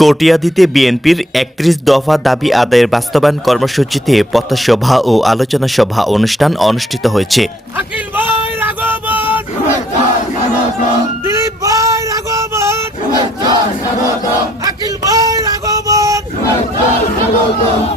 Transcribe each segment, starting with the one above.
কটিয়াদিতে বিএনপির একত্রিশ দফা দাবি আদায়ের বাস্তবায়ন কর্মসূচিতে পথসভা ও আলোচনা সভা অনুষ্ঠান অনুষ্ঠিত হয়েছে।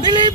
দিলীপ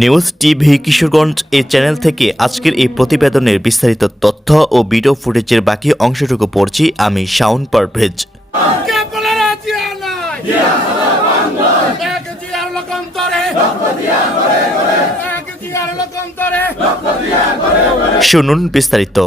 নিউজ টিভি কিশোরগঞ্জ এই চ্যানেল থেকে আজকের এই প্রতিবেদনের বিস্তারিত তথ্য ও ভিডিও ফুটেজের বাকি অংশটুকু পড়ছি আমি শাওন পারভেজ। শুনুন বিস্তারিত।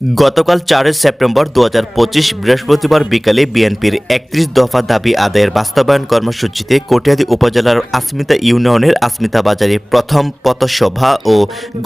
গতকাল চারই সেপ্টেম্বর দু হাজার পঁচিশ বৃহস্পতিবার বিকালে বিএনপির একত্রিশ দফা দাবি আদায়ের বাস্তবায়ন কর্মসূচিতে কটিয়াদি উপজেলার আসমিতা ইউনিয়নের আসমিতা বাজারে প্রথম পথসভা ও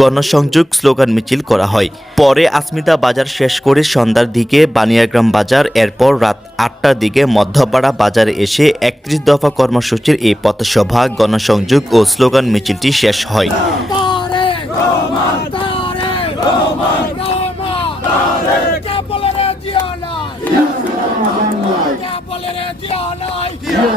গণসংযোগ স্লোগান মিছিল করা হয়। পরে আসমিতা বাজার শেষ করে সন্ধ্যার দিকে বানিয়াগ্রাম বাজার, এরপর রাত আটটার দিকে মধ্যপাড়া বাজারে এসে একত্রিশ দফা কর্মসূচির এই পথসভা, গণসংযোগ ও স্লোগান মিছিলটি শেষ হয়।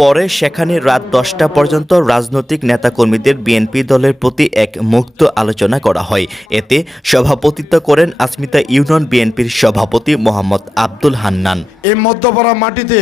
পরে সেখানে রাত দশটা পর্যন্ত রাজনৈতিক নেতাকর্মীদের বিএনপি দলের প্রতি এক মুক্ত আলোচনা করা হয়। এতে সভাপতিত্ব করেন আসমিতা ইউনিয়ন বিএনপির সভাপতি মোহাম্মদ আব্দুল হান্নান। এই মধ্যপাড়া মাটিতে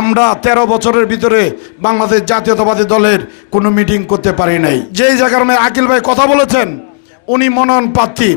আমরা ১৩ বছরের ভিতরে বাংলাদেশ জাতীয়তাবাদী দলের কোনো মিটিং করতে পারি নাই। যেই জায়গার মেয়ে আকিল ভাই কথা বলেছেন, উনি মনোনয়ন প্রার্থী।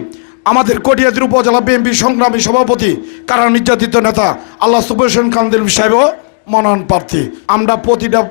আমাদের কটিয়াদির উপজেলা বিএনপি সংগ্রামী সভাপতি, কারা নির্যাতিত নেতা, আল্লাহ সুবর্ষণ কান্দিল সাহেবও মনোনয়ন প্রার্থী। আমরা প্রতিটা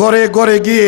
ঘরে ঘরে গিয়ে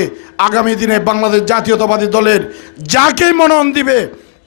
আগামী দিনে বাংলাদেশ জাতীয়তাবাদী দলের যাকেই মনোনয়ন দিবে,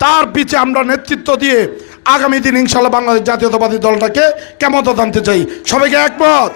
তার পিছে আমরা নেতৃত্ব দিয়ে আগামী দিন ইনশাল্লাহ বাংলাদেশ জাতীয়তাবাদী দলটাকে কেমন আনতে চাই? সবাইকে একমত?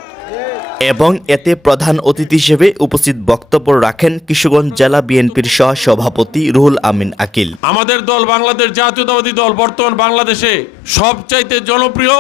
এবং এতে প্রধান অতিথি হিসেবে উপস্থিত বক্তব্য রাখেন কিশোরগঞ্জ জেলা বিএনপির সহ সভাপতি রুহুল আমিন আকিল। আমাদের দল বাংলাদেশ জাতীয়তাবাদী দল বর্তমান বাংলাদেশে সবচাইতে জনপ্রিয়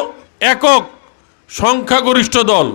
একক সংখ্যাগরিষ্ঠ দল।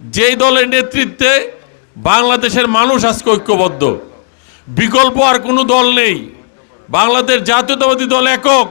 যেই দলের নেতৃত্বে বাংলাদেশের মানুষ আজকে ঐক্যবদ্ধ। বিকল্প আর কোনো দল নেই। বাংলাদেশ জাতীয়তাবাদী দল একক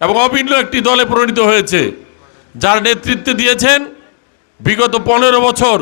এবং অভিন্ন একটি দলে পরিণত হয়েছে। যার নেতৃত্বে দিয়েছেন বিগত পনেরো বছর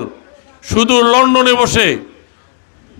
শুধু লন্ডনে বসে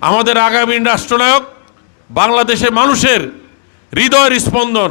আমাদের আগামী রাষ্ট্রনায়ক, বাংলাদেশের মানুষের হৃদয়ের স্পন্দন,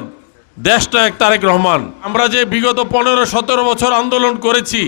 দেশনায়ক তারেক রহমান। আমরা যে বিগত পনেরো, সতেরো বছর আন্দোলন করেছি,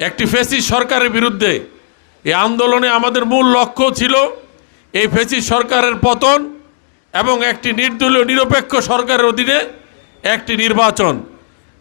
একটি ফেসিস সরকারের বিরুদ্ধে, এই আন্দোলনে আমাদের মূল লক্ষ্য ছিল এই ফেসিস সরকারের পতন এবং একটি নির্দলীয়, নিরপেক্ষ সরকারের অধীনে একটি নির্বাচন।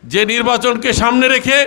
যে নির্বাচনকে সামনে রেখে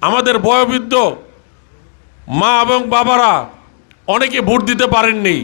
আমাদের বয়োবৃদ্ধ মা এবং বাবারা অনেকে ভোট দিতে পারেননি।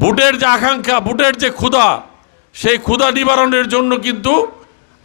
ভোটের যে আকাঙ্ক্ষা, ভোটের যে ক্ষুধা, সেই ক্ষুধা নিবারণের জন্য কিন্তু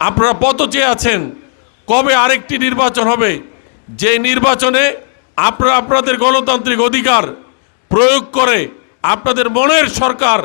আপনারা পত চেয়ে আছেন। কবে আরেকটি নির্বাচন হবে? যে নির্বাচনে আপনারা, আপনাদের গণতান্ত্রিক অধিকার প্রয়োগ করে আপনাদের মনের সরকার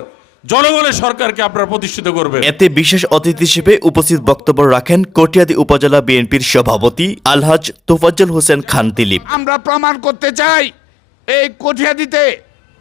জনগণের সরকারকে আপনারা প্রতিষ্ঠিত করবেন। এতে বিশেষ অতিথি হিসেবে উপস্থিত বক্তব্য রাখেন কটিয়াদি উপজেলা বিএনপির সভাপতি আলহাজ তোফাজ্জল হোসেন খান দিলীপ। আমরা প্রমাণ করতে চাই এই কঠিয়া দিতে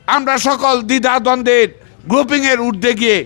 আমরা সকল দ্বিধা দ্বন্দ্বের গ্রুপিংয়ের ঊর্ধ্বে গিয়ে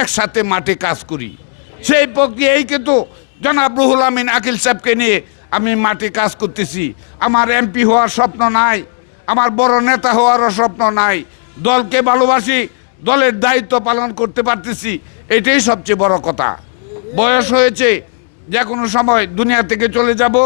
একসাথে মাঠে কাজ করি। সেই প্রক্রিয়াই কিন্তু জনাব রুহুল আমিন আকিল সাহেবকে নিয়ে আমি মাঠে কাজ করতেছি। আমার এমপি হওয়ার স্বপ্ন নাই আমার বড় নেতা হওয়ারও স্বপ্ন নাই। দলকে ভালোবাসি দলের দায়িত্ব পালন করতে পারতেছি, এটাই সবচেয়ে বড় কথা। বয়স হয়েছে, যে কোনো সময় দুনিয়া থেকে চলে যাব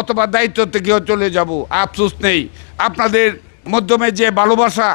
অথবা দায়িত্ব থেকেও চলে যাব, আফসোস নেই। আপনাদের মাধ্যমে যে ভালোবাসা,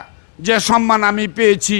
যে সম্মান আমি পেয়েছি,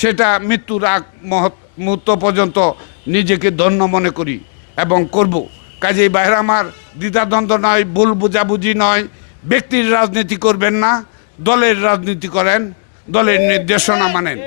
সেটা মৃত্যুর আগ মুহূর্ত পর্যন্ত নিজেকে ধন্য মনে করি এবং করব। কাজেই বাইরে আমার দ্বিধাদ্বন্দ্ব নয়, ভুল বুঝাবুঝি নয়, ব্যক্তির রাজনীতি করবেন না, দলের রাজনীতি করেন, দলের নির্দেশনা মানেন।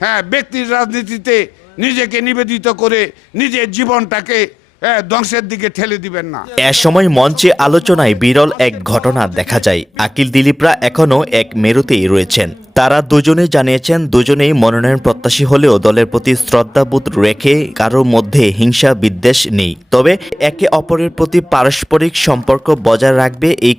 হ্যাঁ ব্যক্তির রাজনীতিতে নিজেকে নিবেদিত করে নিজের জীবনটাকে হ্যাঁ, ধ্বংসের দিকে ঠেলে দিবেন না। এ সময় মঞ্চে আলোচনায় বিরল এক ঘটনা দেখা যায়। আকিল দিলীপরা এখনও এক মেরুতেই রয়েছেন। তারা দুজনেই জানিয়েছেন দুজনেই মনোনয়ন প্রত্যাশী হলেও দলের প্রতি শ্রদ্ধাবোধ রেখে কারোর মধ্যে হিংসা বিদ্বেষ নেই। তবে একে অপরের প্রতি পারস্পরিক সম্পর্ক বজায় রাখবে এই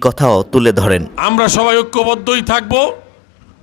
কথাও তুলে ধরেন। আমরা সবাই ঐক্যবদ্ধই থাকব।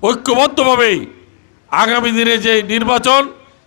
ঐক্যবদ্ধভাবেই আগামী দিনে যে নির্বাচন,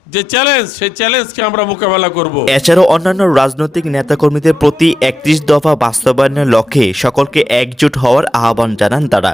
যে চ্যালেঞ্জ সেই চ্যালেঞ্জকে আমরা মোকাবেলা করব। এছাড়াও অন্যান্য রাজনৈতিক নেতাকর্মীদের প্রতি একত্রিশ দফা বাস্তবায়নের লক্ষ্যে সকলকে একজোট হওয়ার আহ্বান জানান তারা।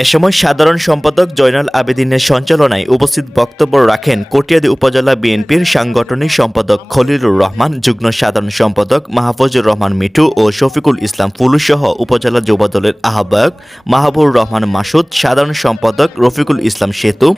এ সময় সাধারণ সম্পাদক জয়নাল আবেদিনের সঞ্চালনায় উপস্থিত বক্তব্য রাখেন কটিয়াদি উপজেলা বিএনপির সাংগঠনিক সম্পাদক খলিলুর রহমান, যুগ্ম সাধারণ সম্পাদক মাহফুজুর রহমান মিঠু ও শফিকুল ইসলাম ফুলু সহ উপজেলা যুবদলের আহ্বায়ক মাহবুর রহমান মাসুদ, সাধারণ সম্পাদক রফিকুল ইসলাম সেতু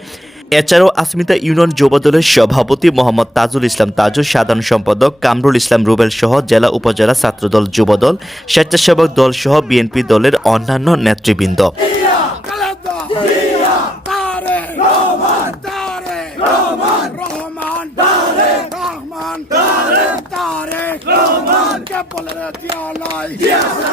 এছাড়াও আসমিতা ইউনিয়ন যুবদলের সভাপতি মোহাম্মদ তাজুল ইসলাম তাজু, সাধারণ সম্পাদক কামরুল ইসলাম রুবেল সহ জেলা উপজেলা ছাত্রদল যুবদল স্বেচ্ছাসেবক দল সহ বিএনপি দলের অন্যান্য নেতৃবৃন্দ।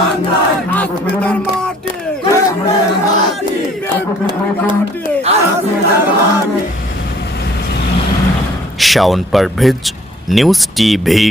বাংলায় শাওন পারভেজ নিউজ টিভি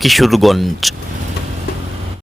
কিশোরগঞ্জ।